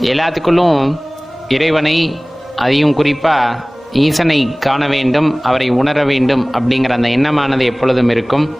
எல்லாத்துக்குள்ளும் இறைவனை அதையும் குறிப்பாக ஈசனை காண வேண்டும் அவரை உணர வேண்டும் அப்படிங்கிற அந்த எண்ணமானது எப்பொழுதும் இருக்கும்.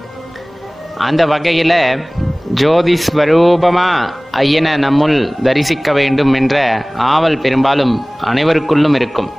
அந்த வகையில் ஜோதி ஸ்வரூபமாக ஐயனை நம்முள் தரிசிக்க வேண்டும் என்ற ஆவல் பெரும்பாலும் அனைவருக்குள்ளும் இருக்கும்.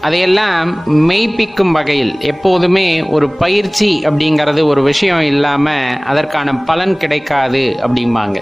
அதையெல்லாம் மெய்ப்பிக்கும் வகையில் எப்போதுமே ஒரு பயிற்சி அப்படிங்கிறது ஒரு விஷயம் இல்லாமல் அதற்கான பலன் கிடைக்காது அப்படிம்பாங்க.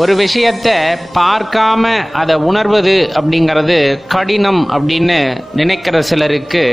ஒரு விஷயத்தை பார்க்காம அதை உணர்வது அப்படிங்கிறது கடினம் அப்படின்னு நினைக்கிற சிலருக்கு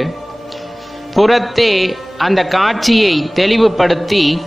புறத்தே அந்த காட்சியை தெளிவுபடுத்தி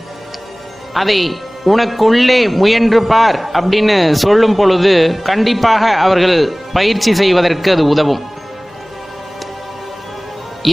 அதை உனக்குள்ளே முயன்று பார் அப்படின்னு சொல்லும் பொழுது கண்டிப்பாக அவர்கள் பயிற்சி செய்வதற்கு அது உதவும்.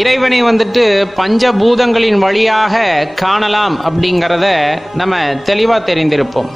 இறைவனை வந்துட்டு பஞ்சபூதங்களின் வழியாக காணலாம் அப்படிங்கிறத நம்ம தெளிவாக தெரிந்திருப்போம்.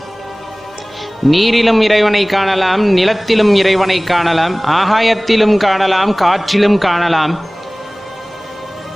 நீரிலும் இறைவனை காணலாம் நிலத்திலும் இறைவனை காணலாம் ஆகாயத்திலும் காணலாம் காற்றிலும் காணலாம்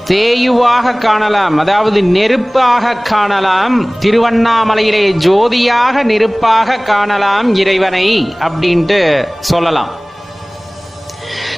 தேயுவாக காணலாம் அதாவது நெருப்பாக காணலாம் திருவண்ணாமலையிலே ஜோதியாக நெருப்பாக காணலாம் இறைவனை அப்படின்ட்டு சொல்லலாம்.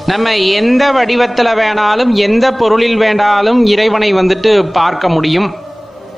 நம்ம எந்த வடிவத்தில் வேணாலும் எந்த பொருளில் வேண்டாலும் இறைவனை வந்துட்டு பார்க்க முடியும்.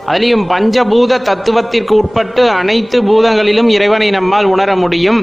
அதுலேயும் பஞ்சபூத தத்துவத்திற்கு உட்பட்டு அனைத்து பூதங்களிலும் இறைவனை நம்மால் உணர முடியும்.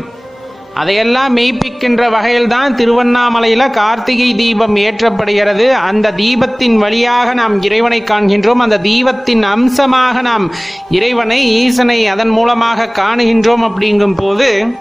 அதையெல்லாம் மெய்ப்பிக்கின்ற வகையில்தான் திருவண்ணாமலையில் கார்த்திகை தீபம் ஏற்றப்படுகிறது. அந்த தீபத்தின் வழியாக நாம் இறைவனை காண்கின்றோம். அந்த தீபத்தின் அம்சமாக நாம் இறைவனை ஈசனை அதன் மூலமாக காணுகின்றோம் அப்படிங்கும் போது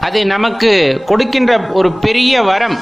அது நமக்கு கொடுக்கின்ற ஒரு பெரிய வரம்.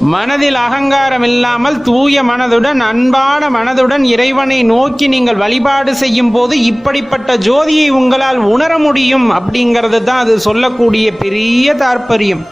மனதில் அகங்காரம் இல்லாமல் தூய மனதுடன் அன்பான மனதுடன் இறைவனை நோக்கி நீங்கள் வழிபாடு செய்யும் போது இப்படிப்பட்ட ஜோதியை உங்களால் உணர முடியும் அப்படிங்கிறது தான் அது சொல்லக்கூடிய பெரிய தாற்பயம்.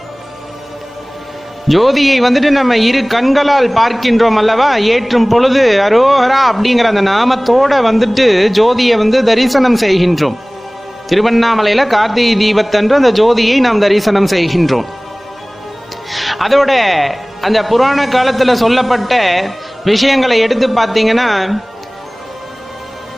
ஜோதியை வந்துட்டு நம்ம இரு கண்களால் பார்க்கின்றோம் அல்லவா? ஏற்றும் பொழுது அரோகரா அப்படிங்கிற அந்த நாமத்தோட வந்துட்டு ஜோதியை வந்து தரிசனம் செய்கின்றோம். திருவண்ணாமலையில் கார்த்திகை தீபத்தன்று அந்த ஜோதியை நாம் தரிசனம் செய்கின்றோம். அதோட அந்த புராண காலத்தில் சொல்லப்பட்ட விஷயங்களை எடுத்து பார்த்தீங்கன்னா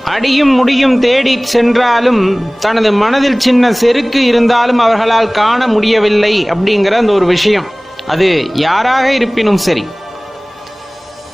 அடியும் முடியும் தேடி சென்றாலும் தனது மனதில் சின்ன செருக்கு இருந்தாலும் அவர்களால் காண முடியவில்லை அப்படிங்கிற அந்த ஒரு விஷயம். அது யாராக இருப்பினும் சரி.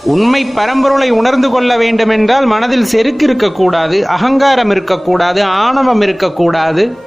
உண்மை பரம்பொருளை உணர்ந்து கொள்ள வேண்டும் என்றால் மனதில் செருக்கு இருக்கக்கூடாது அகங்காரம் இருக்கக்கூடாது ஆணவம் இருக்கக்கூடாது.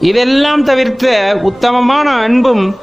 இதெல்லாம் தவிர்த்த உத்தமமான அன்பும்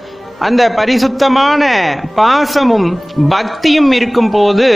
அந்த பரிசுத்தமான பாசமும் பக்தியும் இருக்கும் போது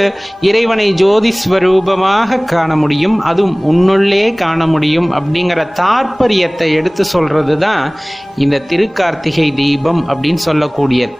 இறைவனை ஜோதி ஸ்வரூபமாக காண முடியும். அதுவும் உன்னுள்ளே காண முடியும் அப்படிங்கிற தாற்பரியத்தை எடுத்து சொல்றது தான் இந்த திருக்கார்த்திகை தீபம் அப்படின்னு சொல்லக்கூடியது.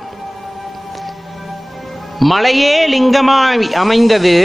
மலையே லிங்கமாய் அமைந்தது.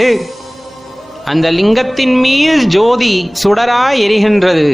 அந்த லிங்கத்தின் மீது ஜோதி சுடராய் எரிகின்றது.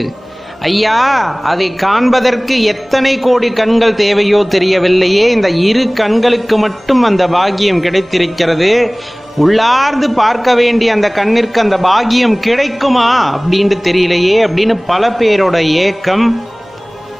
ஐயா அதை காண்பதற்கு எத்தனை கோடி கண்கள் தேவையோ தெரியவில்லையே. இந்த இரு கண்களுக்கு மட்டும் அந்த பாக்கியம் கிடைத்திருக்கிறது. உள்ளார்ந்து பார்க்க வேண்டிய அந்த கண்ணிற்கு அந்த பாக்கியம் கிடைக்குமா அப்படின்ட்டு தெரியலையே அப்படின்னு பல பேரோட ஏக்கம்.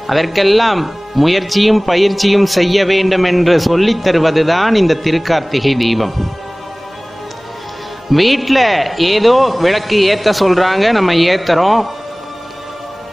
அதற்கெல்லாம் முயற்சியும் பயிற்சியும் செய்ய வேண்டும் என்று சொல்லித் தருவதுதான் இந்த திருக்கார்த்திகை தீபம். வீட்டில் ஏதோ விளக்கு ஏற்ற சொல்கிறாங்க நம்ம ஏற்றுறோம்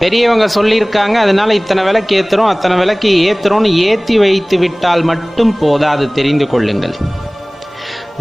பெரியவங்க சொல்லியிருக்காங்க அதனால இத்தனை விலைக்கு ஏற்றுறோம் அத்தனை விலைக்கு ஏற்றுறோம்னு ஏற்றி வைத்து விட்டால் மட்டும் போதாது தெரிந்து கொள்ளுங்கள்.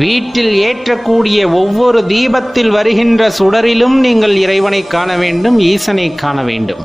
வீட்டில் ஏற்றக்கூடிய ஒவ்வொரு தீபத்தில் வருகின்ற சுடரிலும் நீங்கள் இறைவனை காண வேண்டும் ஈசனை காண வேண்டும்.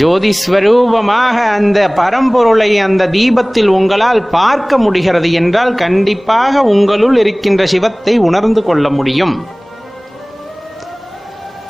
ஜோதி ஸ்வரூபமாக அந்த பரம்பொருளை அந்த தீபத்தில் உங்களால் பார்க்க முடிகிறது என்றால் கண்டிப்பாக உங்களுள் இருக்கின்ற சிவத்தை உணர்ந்து கொள்ள முடியும்.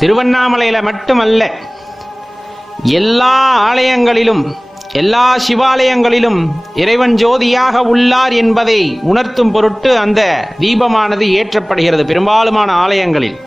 திருவண்ணாமலையில மட்டுமல்ல எல்லா ஆலயங்களிலும் எல்லா சிவாலயங்களிலும் இறைவன் ஜோதியாக உள்ளார் என்பதை உணர்த்தும் பொருட்டு அந்த தீபமானது ஏற்றப்படுகிறது பெரும்பாலுமான ஆலயங்களில்.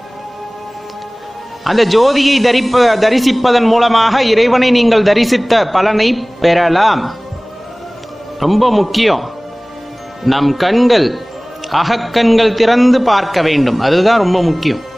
அந்த ஜோதியை தரிப்ப தரிசிப்பதன் மூலமாக இறைவனை நீங்கள் தரிசித்த பலனை பெறலாம். ரொம்ப முக்கியம். நம் கண்கள் அகக்கண்கள் திறந்து பார்க்க வேண்டும். அதுதான் ரொம்ப முக்கியம்.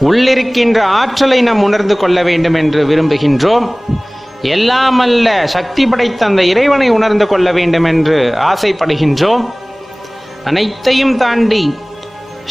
உள்ளிருக்கின்ற ஆற்றலை நாம் உணர்ந்து கொள்ள வேண்டும் என்று விரும்புகின்றோம். எல்லாமல்ல சக்தி படைத்த அந்த இறைவனை உணர்ந்து கொள்ள வேண்டும் என்று ஆசைப்படுகின்றோம். அனைத்தையும் தாண்டி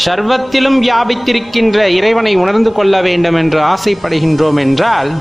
சர்வத்திலும் வியாபித்திருக்கின்ற இறைவனை உணர்ந்து கொள்ள வேண்டும் என்று ஆசைப்படுகின்றோம் என்றால்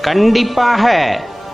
கண்டிப்பாக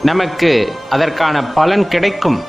நமக்கு அதற்கான பலன் கிடைக்கும்.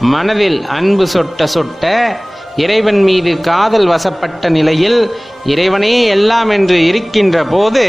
மனதில் அன்பு சொட்ட சொட்ட இறைவன் மீது காதல் வசப்பட்ட நிலையில் இறைவனே எல்லாம் என்று இருக்கின்ற போது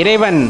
இறைவன்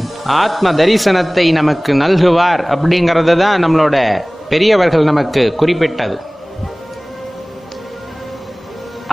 ஆத்ம தரிசனத்தை நமக்கு நல்குவார் அப்படிங்கிறது தான் நம்மளோட பெரியவர்கள் நமக்கு குறிப்பிட்டது.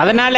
அதனால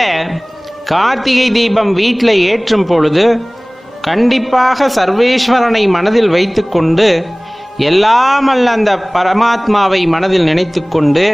கார்த்திகை தீபம் வீட்டில் ஏற்றும் பொழுது கண்டிப்பாக சர்வேஸ்வரனை மனதில் வைத்துக்கொண்டு எல்லாம் அல்ல அந்த பரமாத்மாவை மனதில் நினைத்துக்கொண்டு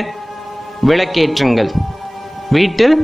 விளக்கேற்றுங்கள். வீட்டில்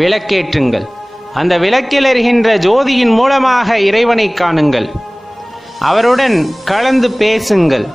விளக்கேற்றுங்கள். அந்த விளக்கில் எரிகின்ற ஜோதியின் மூலமாக இறைவனை காணுங்கள். அவருடன் கலந்து பேசுங்கள்.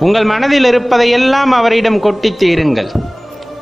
உங்கள் மனதில் இருப்பதையெல்லாம் அவரிடம் கொட்டி தீருங்கள்.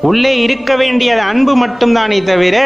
உள்ளே இருக்க வேண்டிய அன்பு மட்டும்தானே தவிர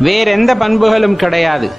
வேறெந்த பண்புகளும் கிடையாது.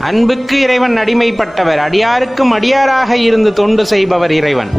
அன்புக்கு இறைவன் அடிமைப்பட்டவர். அடியாருக்கும் அடியாராக இருந்து தொண்டு செய்பவர் இறைவன்.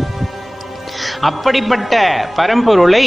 அப்படிப்பட்ட பரம்பொருளை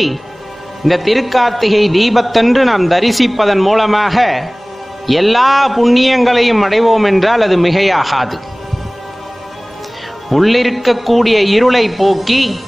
இந்த திருக்கார்த்திகை தீபத்தன்று நாம் தரிசிப்பதன் மூலமாக எல்லா புண்ணியங்களையும் அடைவோம் என்றால் அது மிகையாகாது. உள்ளிருக்கக்கூடிய இருளை போக்கி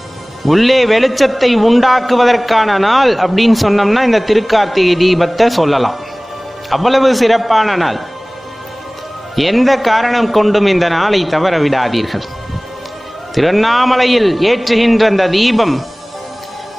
உள்ளே வெளிச்சத்தை உண்டாக்குவதற்கான நாள் அப்படின்னு சொன்னோம்னா இந்த திருக்கார்த்திகை தீபத்தை சொல்லலாம். அவ்வளவு சிறப்பான நாள். எந்த காரணம் கொண்டும் இந்த நாளை தவற விடாதீர்கள். திருவண்ணாமலையில் ஏற்றுகின்ற அந்த தீபம்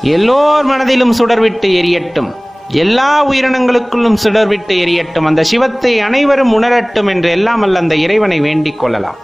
எல்லோர் மனதிலும் சுடர்விட்டு எரியட்டும். எல்லா உயிரினங்களுக்குள்ளும் சுடர்விட்டு எரியட்டும். அந்த சிவத்தை அனைவரும் உணரட்டும் என்று எல்லாம் அல்ல அந்த இறைவனை வேண்டிக் கொள்ளலாம்.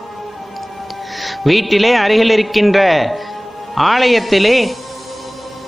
வீட்டிலே அருகில் இருக்கின்ற ஆலயத்திலே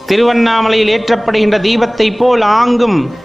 திருவண்ணாமலையில் ஏற்றப்படுகின்ற தீபத்தை போல் ஆங்கும்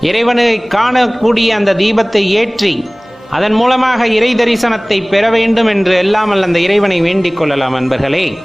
இறைவனை காணக்கூடிய அந்த தீபத்தை ஏற்றி அதன் மூலமாக இறை தரிசனத்தை பெற வேண்டும் என்று அல்ல அந்த இறைவனை வேண்டிக் கொள்ளலாம் அன்பர்களே.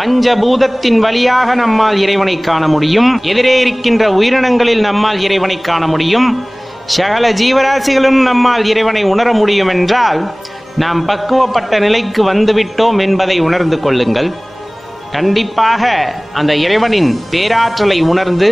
பஞ்சபூதத்தின் வழியாக நம்மால் இறைவனை காண முடியும். எதிரே இருக்கின்ற உயிரினங்களில் நம்மால் இறைவனை காண முடியும். சகல ஜீவராசிகளும் நம்மால் இறைவனை உணர முடியும் என்றால் நாம் பக்குவப்பட்ட நிலைக்கு வந்துவிட்டோம் என்பதை உணர்ந்து கொள்ளுங்கள். கண்டிப்பாக அந்த இறைவனின் பேராற்றலை உணர்ந்து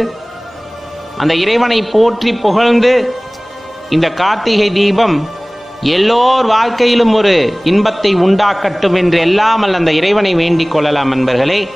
அந்த இறைவனை போற்றி புகழ்ந்து இந்த கார்த்திகை தீபம் எல்லோர் வாழ்க்கையிலும் ஒரு இன்பத்தை உண்டாக்கட்டும் என்று எல்லாமல் அந்த இறைவனை வேண்டிக் கொள்ளலாம் நண்பர்களே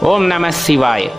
ஓம் நம சிவாய்.